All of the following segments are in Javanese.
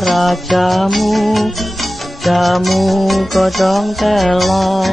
Jamu jamu godhong telo.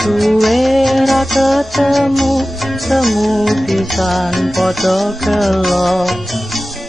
Suwe ra ketemu temu pisan padha gelo.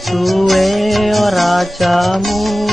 Suwe ora jamu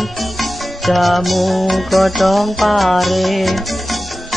jamu godhong pare.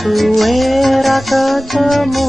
Suwe ra ketemu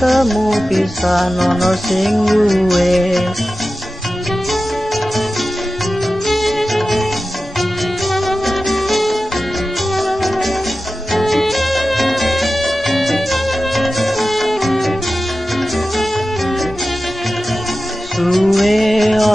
temu pisan ana sing duwe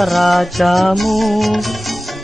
ora jamu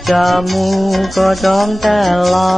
jamu godhong telo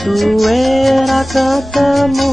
suwe ra ketemu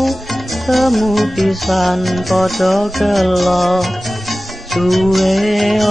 temu pisan padha gelo suwe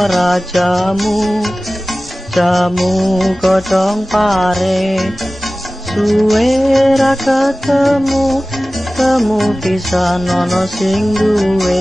ora jamu jamu godhong pare. Suwe ra ketemu temu pisan ana sing duwe